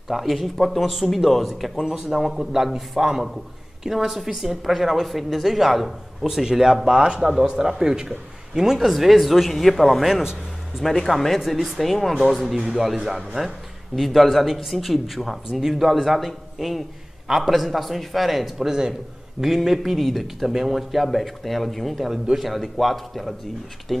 tá? E a gente pode ter uma subdose, que é quando você dá uma quantidade de fármaco que não é suficiente para gerar o efeito desejado. Ou seja, ele é abaixo da dose terapêutica. E muitas vezes, hoje em dia pelo menos, os medicamentos eles têm uma dose individualizada, né? Individualizada em que sentido, tio Rafa? Individualizada em, em apresentações diferentes. Por exemplo, glimepirida, que também é um antidiabético. Tem ela de 1, tem ela de 2, tem ela de 4, tem ela de. acho que tem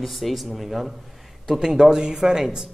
de 6, se não me engano. Então tem doses diferentes.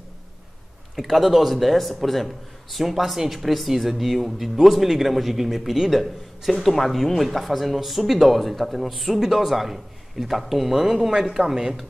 E cada dose dessa, por exemplo, se um paciente precisa de, de 2 miligramas de glimepirida, se ele tomar de 1, ele está fazendo uma subdose, ele está tendo uma subdosagem. Ele está tomando um medicamento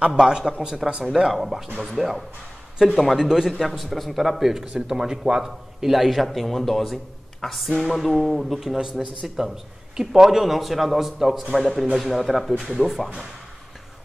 abaixo da concentração ideal, abaixo da dose ideal. Se ele tomar de 2, ele tem a concentração terapêutica. Se ele tomar de 4, ele aí já tem uma dose acima do, do que nós necessitamos. Que pode ou não ser a dose tóxica, vai depender da janela terapêutica do fármaco.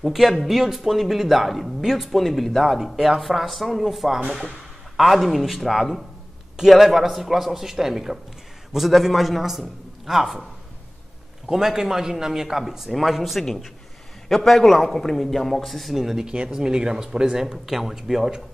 O que é biodisponibilidade? Biodisponibilidade é a fração de um fármaco administrado que é levado à circulação sistêmica. Você deve imaginar assim, Rafa, como é que eu imagino na minha cabeça? Imagino o seguinte, eu pego lá um comprimido de amoxicilina de 500mg, por exemplo, que é um antibiótico.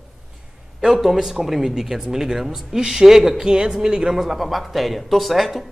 Eu tomo esse comprimido de 500mg e chega 500mg lá para a bactéria. Tô certo?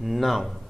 Não.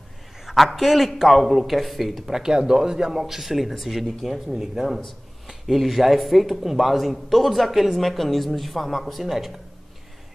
Aquele cálculo que é feito para que a dose de amoxicilina seja de 500mg, ele já é feito com base em todos aqueles mecanismos de farmacocinética.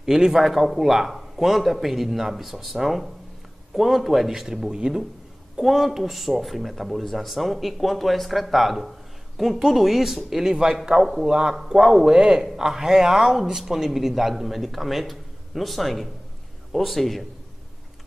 Ele vai calcular quanto é perdido na absorção, quanto é distribuído quanto sofre metabolização e quanto é excretado. Com tudo isso, ele vai calcular qual é a real disponibilidade do medicamento no sangue. Ou seja,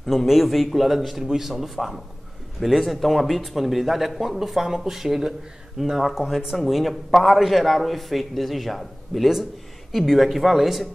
no meio veicular da distribuição do fármaco. Beleza? Então, a biodisponibilidade é quando o fármaco chega na corrente sanguínea para gerar o efeito desejado. Beleza? E bioequivalência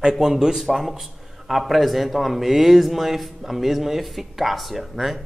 é quando dois fármacos apresentam a mesma, a mesma eficácia, né?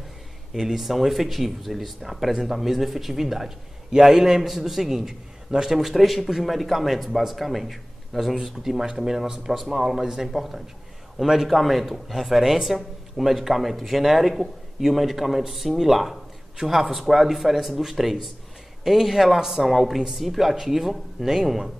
eles são efetivos, eles apresentam a mesma efetividade. E aí lembre-se do seguinte: nós temos três tipos de medicamentos, basicamente. Nós vamos discutir mais também na nossa próxima aula, mas isso é importante. O medicamento referência, o medicamento genérico e o medicamento similar. Tio Rafas, qual é a diferença dos três? Em relação ao princípio ativo, nenhuma.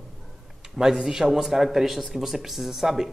Mas existem algumas características que você precisa saber.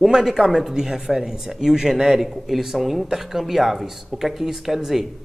O medicamento de referência e o genérico, eles são intercambiáveis. O que é que isso quer dizer?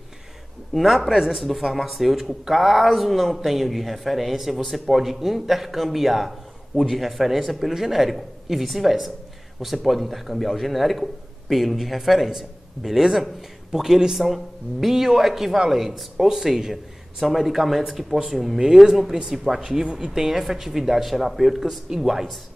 Na presença do farmacêutico, caso não tenha o de referência, você pode intercambiar o de referência pelo genérico e vice-versa. Você pode intercambiar o genérico pelo de referência, beleza? Porque eles são bioequivalentes, ou seja, são medicamentos que possuem o mesmo princípio ativo e têm efetividades terapêuticas iguais.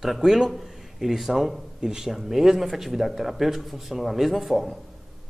Tranquilo? Eles são, eles têm a mesma efetividade terapêutica, funcionam da mesma forma.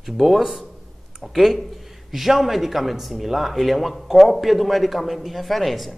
De boas? Ok? Já o medicamento similar, ele é uma cópia do medicamento de referência.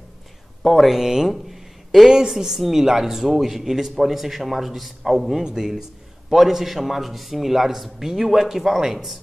Porém, esses similares hoje, eles podem ser chamados de alguns deles podem ser chamados de similares bioequivalentes.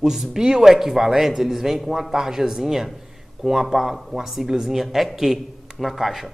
Os bioequivalentes, eles vêm com a tarjazinha, com a, com a siglazinha EQ na caixa.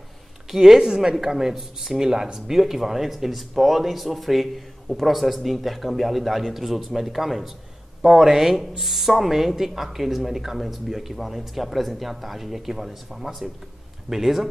Que esses medicamentos similares bioequivalentes, eles podem sofrer o processo de intercambialidade entre os outros medicamentos. Porém, somente aqueles medicamentos bioequivalentes que apresentem a tarja de equivalência farmacêutica. Beleza?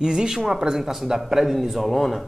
Existe uma apresentação da prednisolona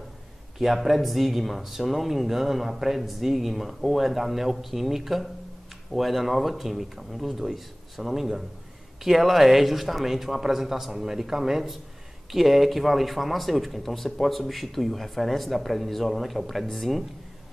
que é a Predzigma. Se eu não me engano, a Predzigma ou é da Neoquímica ou é da Nova Química, um dos dois, se eu não me engano. Que ela é justamente uma apresentação de medicamentos que é equivalente farmacêutica. Então você pode substituir o referência da prednisolona, que é o Predzin,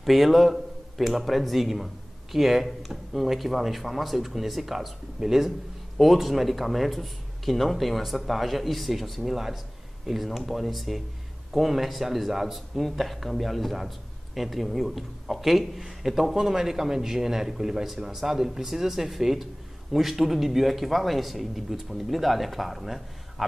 pela, pela Predzigma, que é um equivalente farmacêutico nesse caso, beleza? Outros medicamentos que não tenham essa taxa e sejam similares, eles não podem ser comercializados, intercambializados entre um e outro, ok? Então, quando o medicamento genérico ele vai ser lançado, ele precisa ser feito um estudo de bioequivalência e de biodisponibilidade, é claro, né? A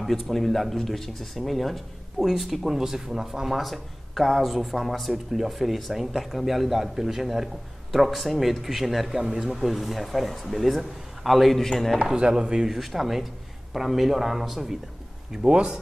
biodisponibilidade dos dois tem que ser semelhante, por isso que quando você for na farmácia, caso o farmacêutico lhe ofereça a intercambialidade pelo genérico, troque sem medo que o genérico é a mesma coisa de referência, beleza? A lei dos genéricos ela veio justamente para melhorar a nossa vida. De boas?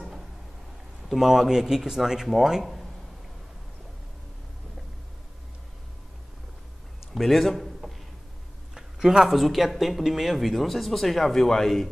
tomar uma aguinha aqui, que senão a gente morre. Beleza? Tio Rafas, o que é tempo de meia-vida? Não sei se você já viu aí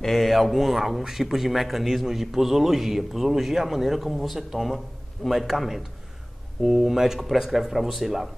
é, algum, alguns tipos de mecanismos de posologia. Posologia é a maneira como você toma o medicamento. O médico prescreve para você lá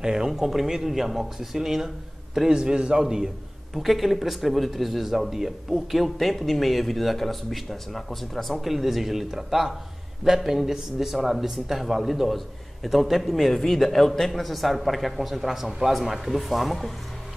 é, um comprimido de amoxicilina três vezes ao dia. Por que, que ele prescreveu de três vezes ao dia? Porque o tempo de meia-vida daquela substância, na concentração que ele deseja lhe tratar, depende desse, desse horário, desse intervalo de dose. Então, o tempo de meia-vida é o tempo necessário para que a concentração plasmática do fármaco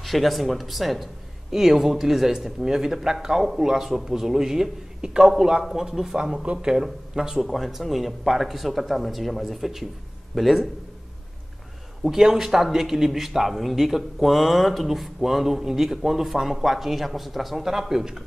chegue a 50%. E eu vou utilizar esse tempo de meia-vida para calcular a sua posologia e calcular quanto do fármaco eu quero na sua corrente sanguínea para que seu tratamento seja mais efetivo. Beleza? O que é um estado de equilíbrio estável? Indica quanto do, quando, indica quando o fármaco atinge a concentração terapêutica.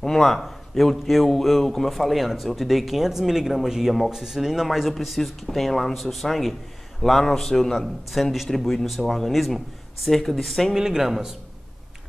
Vamos lá, eu, eu, eu, como eu falei antes, eu te dei 500 miligramas de amoxicilina, mas eu preciso que tenha lá no seu sangue, lá no seu, na, sendo distribuído no seu organismo, cerca de 100 miligramas,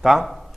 tá?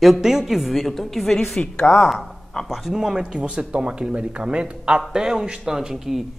Eu tenho que ver, eu tenho que verificar a partir do momento que você toma aquele medicamento até o instante em que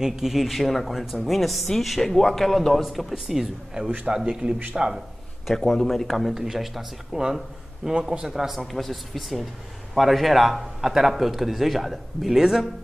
em que ele chega na corrente sanguínea se chegou aquela dose que eu preciso. É o estado de equilíbrio estável, que é quando o medicamento ele já está circulando numa concentração que vai ser suficiente para gerar a terapêutica desejada. Beleza?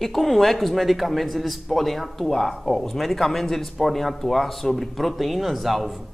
E como é que os medicamentos eles podem atuar? Ó, os medicamentos eles podem atuar sobre proteínas alvo.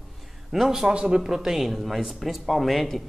Não só sobre proteínas, mas principalmente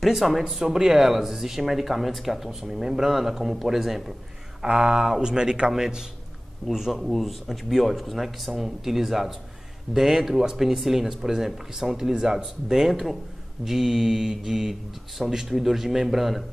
principalmente sobre elas. Existem medicamentos que atuam sobre membrana, como por exemplo, a, os medicamentos, os, os antibióticos, né, que são utilizados dentro, as penicilinas, por exemplo, que são utilizados dentro de, de, de são destruidores de membrana.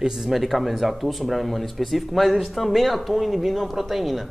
Esses medicamentos atuam sobre a membrana específica, mas eles também atuam inibindo uma proteína,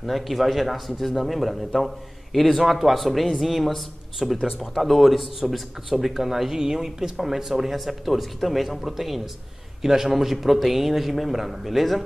né, que vai gerar a síntese da membrana. Então, eles vão atuar sobre enzimas, sobre transportadores, sobre, sobre canais de íon e principalmente sobre receptores, que também são proteínas, que nós chamamos de proteínas de membrana, beleza?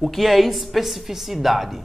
O que é especificidade?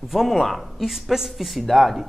Vamos lá. Especificidade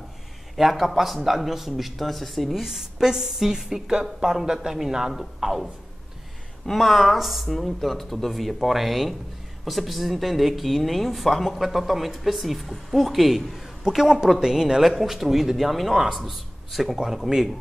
é a capacidade de uma substância ser específica para um determinado alvo. Mas, no entanto, todavia, porém, você precisa entender que nenhum fármaco é totalmente específico. Por quê? Porque uma proteína ela é construída de aminoácidos. Você concorda comigo?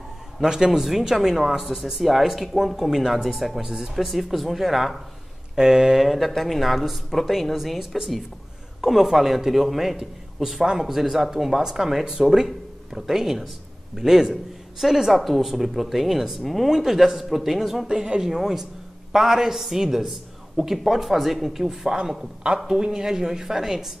Nós temos 20 aminoácidos essenciais que, quando combinados em sequências específicas, vão gerar é, determinadas proteínas em específico. Como eu falei anteriormente, os fármacos eles atuam basicamente sobre proteínas, beleza? Se eles atuam sobre proteínas, muitas dessas proteínas vão ter regiões parecidas, o que pode fazer com que o fármaco atue em regiões diferentes.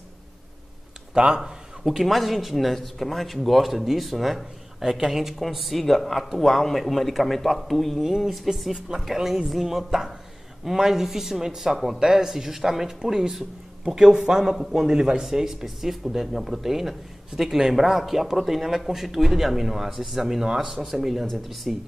Tá? O que mais a gente, né, o que mais a gente gosta disso, né, é que a gente consiga atuar, o medicamento atue em específico naquela enzima, tá? Mas dificilmente isso acontece justamente por isso. Porque o fármaco, quando ele vai ser específico dentro de uma proteína, você tem que lembrar que a proteína ela é constituída de aminoácidos. Esses aminoácidos são semelhantes entre si.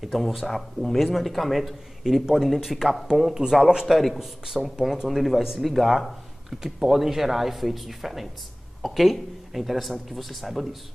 Então, você, a, o mesmo medicamento ele pode identificar pontos alostéricos, que são pontos onde ele vai se ligar e que podem gerar efeitos diferentes. Ok? É interessante que você saiba disso.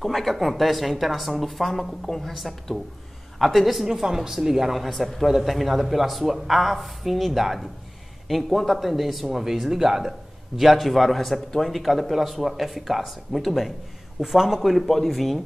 Como é que acontece a interação do fármaco com o receptor? A tendência de um fármaco se ligar a um receptor é determinada pela sua afinidade, enquanto a tendência, uma vez ligada, de ativar o receptor é indicada pela sua eficácia. Muito bem. O fármaco ele pode vir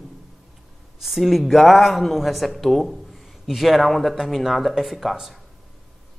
se ligar no receptor e gerar uma determinada eficácia.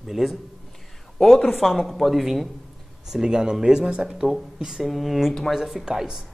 Beleza? Outro fármaco pode vir se ligar no mesmo receptor e ser muito mais eficaz.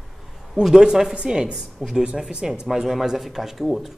Os dois são eficientes, os dois são eficientes, mas um é mais eficaz que o outro.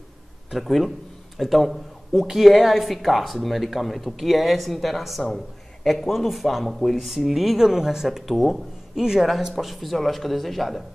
Tranquilo? Então, o que é a eficácia do medicamento? O que é essa interação? É quando o fármaco ele se liga num receptor e gera a resposta fisiológica desejada.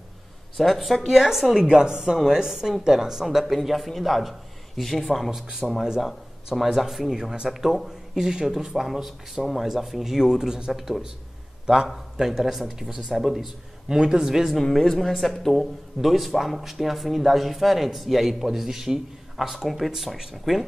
Certo? Só que essa ligação, essa interação depende de afinidade. Existem fármacos que são mais, a, são mais afins de um receptor, existem outros fármacos que são mais afins de outros receptores. Tá? Então é interessante que você saiba disso. Muitas vezes no mesmo receptor, dois fármacos têm afinidades diferentes e aí pode existir as competições, tranquilo?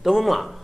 Então vamos lá.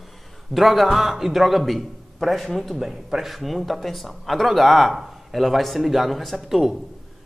Droga A e droga B. Preste muito bem, preste muita atenção. A droga A, ela vai se ligar no receptor.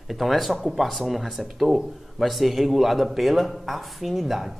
Então essa ocupação no receptor vai ser regulada pela afinidade.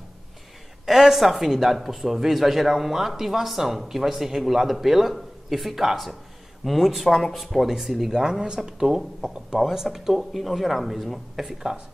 Essa afinidade, por sua vez, vai gerar uma ativação que vai ser regulada pela eficácia. Muitos fármacos podem se ligar no receptor, ocupar o receptor e não gerar a mesma eficácia.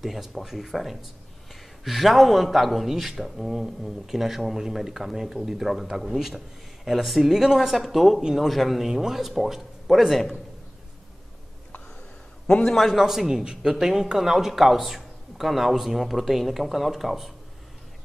Ter respostas diferentes. Já o antagonista, um, um, que nós chamamos de medicamento ou de droga antagonista, ela se liga no receptor e não gera nenhuma resposta. Por exemplo, vamos imaginar o seguinte: eu tenho um canal de cálcio, um canalzinho, uma proteína que é um canal de cálcio.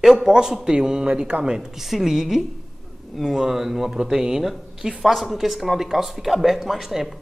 Eu posso ter um medicamento que se ligue numa, numa proteína que faça com que esse canal de cálcio fique aberto mais tempo.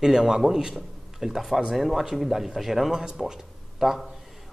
Ele é um agonista. Ele está fazendo uma atividade, ele está gerando uma resposta. Tá?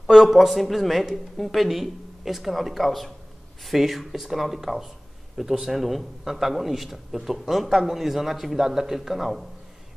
Ou eu posso simplesmente impedir esse canal de cálcio. Fecho esse canal de cálcio. Eu estou sendo um antagonista. Eu estou antagonizando a atividade daquele canal.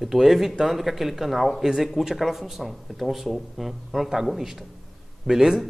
Eu estou evitando que aquele canal execute aquela função. Então eu sou um antagonista. Beleza?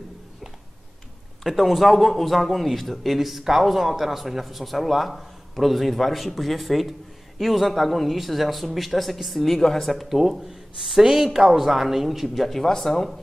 Então, os, os agonistas, eles causam alterações na função celular, produzindo vários tipos de efeito, e os antagonistas é uma substância que se liga ao receptor sem causar nenhum tipo de ativação,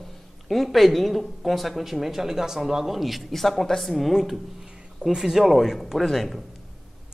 impedindo, consequentemente, a ligação do agonista. Isso acontece muito com o fisiológico. Por exemplo,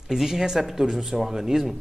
existem receptores no seu organismo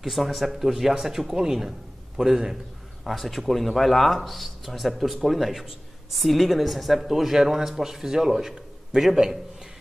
que são receptores de acetilcolina, por exemplo. A acetilcolina vai lá, são receptores colinérgicos. Se liga nesse receptor, gera uma resposta fisiológica. Veja bem,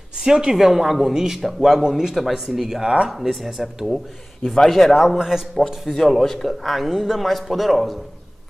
se eu tiver um agonista, o agonista vai se ligar nesse receptor e vai gerar uma resposta fisiológica ainda mais poderosa.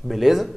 Beleza?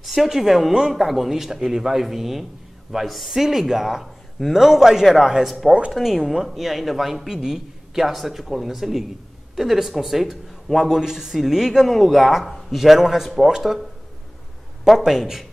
Se eu tiver um antagonista, ele vai vir, vai se ligar, não vai gerar resposta nenhuma e ainda vai impedir que a acetilcolina se ligue. Entenderam esse conceito? Um agonista se liga num lugar e gera uma resposta potente.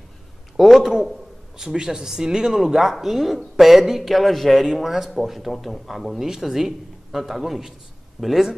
Outro substância se liga no lugar e impede que ela gere uma resposta. Então, eu tenho agonistas e antagonistas. Beleza?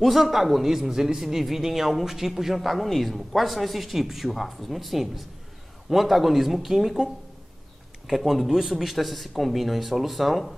Os antagonismos, eles se dividem em alguns tipos de antagonismo. Quais são esses tipos, tio Rafos? Muito simples. Um antagonismo químico, que é quando duas substâncias se combinam em solução,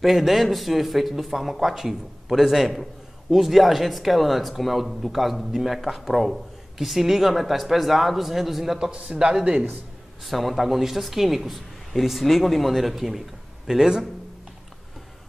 perdendo-se o efeito do fármaco ativo. Por exemplo, os de agentes quelantes, como é o do caso de mecarprol, que se ligam a metais pesados, reduzindo a toxicidade deles são antagonistas químicos. Eles se ligam de maneira química. Beleza?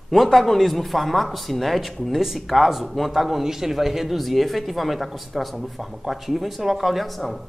O antagonismo farmacocinético, nesse caso, o antagonista ele vai reduzir efetivamente a concentração do fármaco ativo em seu local de ação.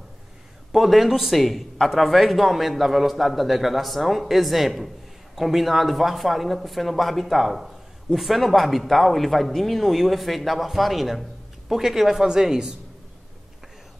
Podendo ser através do aumento da velocidade da degradação, exemplo, combinado varfarina com fenobarbital. O fenobarbital ele vai diminuir o efeito da varfarina. Por que, que ele vai fazer isso?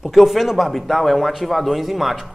Porque o fenobarbital é um ativador enzimático.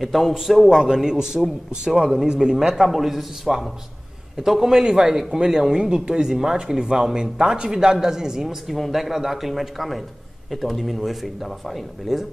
Então o seu, organi o seu, o seu organismo ele metaboliza esses fármacos. Então como ele vai, como ele é um indutor enzimático, ele vai aumentar a atividade das enzimas que vão degradar aquele medicamento. Então diminui o efeito da varfarina, beleza?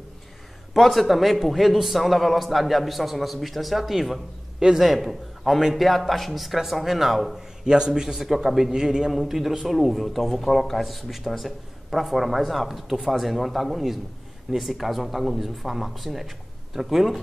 Pode ser também por redução da velocidade de absorção da substância ativa. Exemplo, aumentei a taxa de excreção renal e a substância que eu acabei de ingerir é muito hidrossolúvel, então vou colocar essa substância para fora mais rápido. Estou fazendo um antagonismo. Nesse caso, um antagonismo farmacocinético. Tranquilo?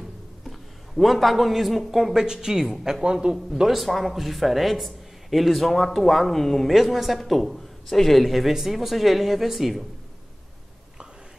O antagonismo competitivo é quando dois fármacos diferentes eles vão atuar no mesmo receptor, seja ele reversível, seja ele irreversível.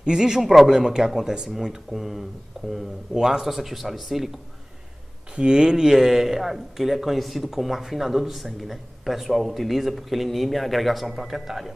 Existe um problema que acontece muito com, com o ácido acetil salicílico, que ele é, que ele é conhecido como afinador do sangue, né? O pessoal utiliza porque ele inibe a agregação plaquetária.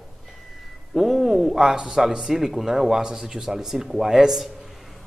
O ácido salicílico, né, o ácido acetil salicílico, o AS,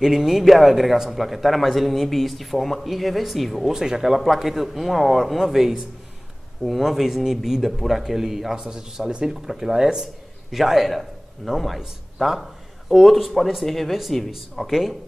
ele inibe a agregação plaquetária, mas ele inibe isso de forma irreversível. Ou seja, aquela plaqueta, uma, hora, uma vez uma vez inibida por aquele ácido acetil salicílico, por aquele AS, já era, não mais, tá? Outros podem ser reversíveis, ok?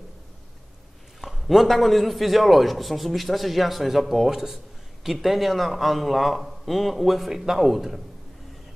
Um antagonismo fisiológico são substâncias de ações opostas que tendem a anular um, o efeito da outra.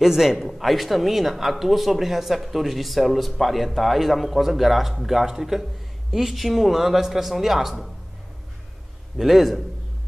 Exemplo, a histamina atua sobre receptores de células parietais da mucosa gástrica, estimulando a excreção de ácido. Beleza?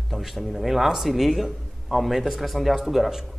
Então a histamina vem lá, se liga, aumenta a excreção de ácido gástrico.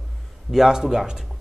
De ácido gástrico.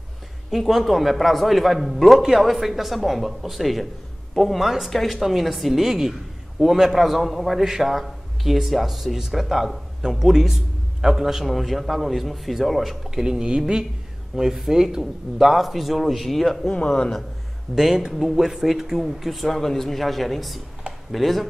Enquanto o omeprazol ele vai bloquear o efeito dessa bomba. Ou seja, por mais que a histamina se ligue, o omeprazol não vai deixar que esse ácido seja excretado. Então, por isso, é o que nós chamamos de antagonismo fisiológico, porque ele inibe um efeito da fisiologia humana dentro do efeito que o, que o seu organismo já gera em si. Beleza?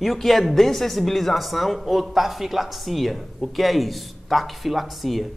E o que é desensibilização ou tafilaxia? O que é isso? Taquifilaxia.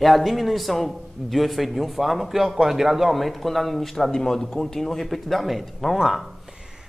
É a diminuição do efeito de um fármaco que ocorre gradualmente quando administrado de modo contínuo ou repetidamente. Vamos lá.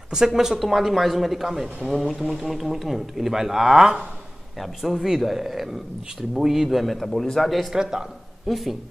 Você começou a tomar demais um medicamento, tomou muito, muito, muito, muito, muito. Ele vai lá, é absorvido, é distribuído, é metabolizado e é excretado. Enfim.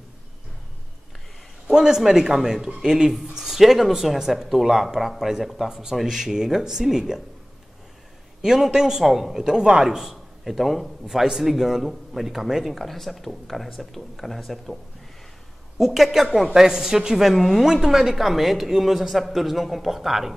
Quando esse medicamento ele chega no seu receptor lá para executar a função, ele chega, se liga. E eu não tenho só um, eu tenho vários. Então vai se ligando medicamento em cada receptor, em cada receptor, em cada receptor. O que é que acontece se eu tiver muito medicamento e os meus receptores não comportarem?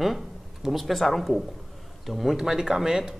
Hum? Vamos pensar um pouco. Tenho muito medicamento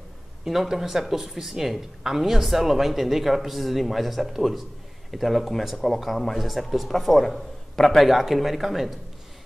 e não tenho receptor suficiente. A minha célula vai entender que ela precisa de mais receptores. Então ela começa a colocar mais receptores para fora, para pegar aquele medicamento.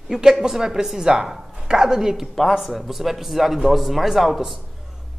E o que é que você vai precisar? Cada dia que passa, você vai precisar de doses mais altas.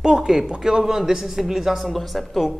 Por quê? Porque houve uma dessensibilização do receptor.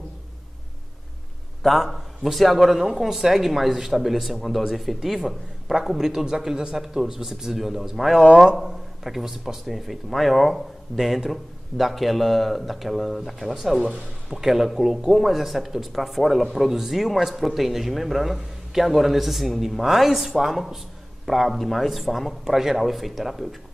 Tá? Você agora não consegue mais estabelecer uma dose efetiva para cobrir todos aqueles receptores. Você precisa de uma dose maior, para que você possa ter um efeito maior dentro daquela, daquela, daquela célula. Porque ela colocou mais receptores para fora, ela produziu mais proteínas de membrana, que agora necessitam de mais fármacos, pra, de mais fármaco para gerar o efeito terapêutico.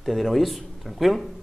Entenderam isso? Tranquilo?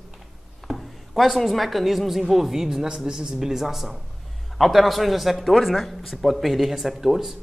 Quais são os mecanismos envolvidos nessa dessensibilização? Alterações de receptores, né? Você pode perder receptores.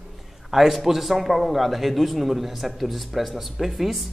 A exposição prolongada reduz o número de receptores expressos na superfície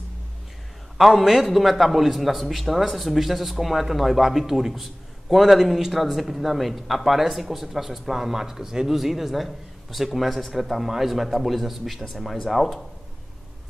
Aumento do metabolismo da substância, substâncias como etanol e barbitúricos, quando administradas repetidamente, aparecem em concentrações plasmáticas reduzidas, né? Você começa a excretar mais, o metabolismo da substância é mais alto,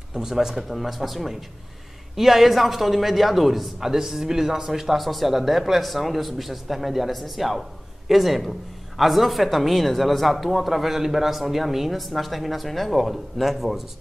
então você vai excretando mais facilmente. E a exaustão de mediadores. A dessensibilização está associada à depressão de uma substância intermediária essencial. Exemplo, as anfetaminas, elas atuam através da liberação de aminas nas terminações nervosas.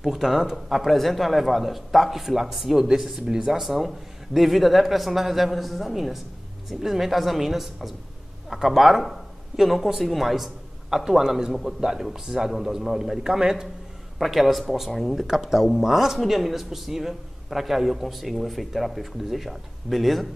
Portanto, apresentam elevada taquifilaxia ou dessensibilização devido à depressão da reserva dessas aminas. Simplesmente as aminas as, acabaram e eu não consigo mais atuar na mesma quantidade. Eu vou precisar de uma dose maior de medicamento para que elas possam ainda captar o máximo de aminas possível para que aí eu consiga um efeito terapêutico desejado. Beleza?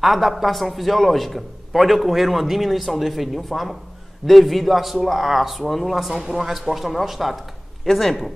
A adaptação fisiológica. Pode ocorrer uma diminuição do efeito de um fármaco devido à sua, à sua anulação por uma resposta homeostática. Exemplo,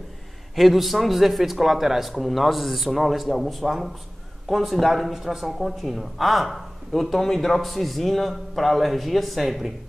redução dos efeitos colaterais como náuseas e sonolência de alguns fármacos quando se dá administração contínua. Ah, eu tomo hidroxizina para alergia sempre.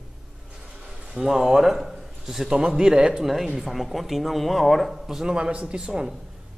Uma hora, se você toma direto, né, de forma contínua, uma hora, você não vai mais sentir sono,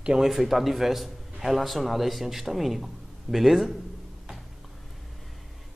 que é um efeito adverso relacionado a esse antihistamínico. Beleza?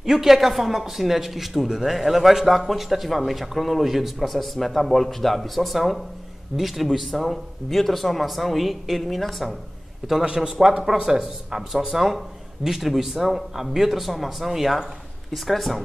E o que é que a farmacocinética estuda? Né? Ela vai estudar quantitativamente a cronologia dos processos metabólicos da absorção, distribuição, biotransformação e eliminação. Então nós temos quatro processos: a absorção, distribuição, a biotransformação e a excreção.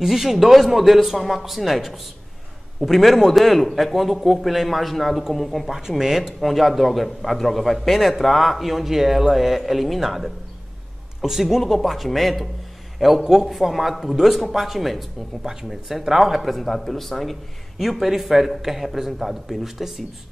Existem dois modelos farmacocinéticos. O primeiro modelo é quando o corpo ele é imaginado como um compartimento onde a droga, a droga vai penetrar e onde ela é eliminada. O segundo compartimento é o corpo formado por dois compartimentos, um compartimento central, representado pelo sangue, e o periférico, que é representado pelos tecidos.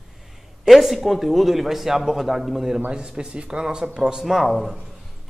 Esse conteúdo ele vai ser abordado de maneira mais específica na nossa próxima aula.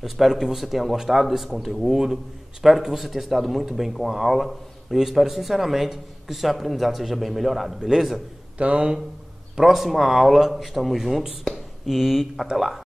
Eu espero que você tenha gostado desse conteúdo, espero que você tenha se dado muito bem com a aula, eu espero sinceramente que o seu aprendizado seja bem melhorado, beleza? Então, próxima aula, estamos juntos e até lá!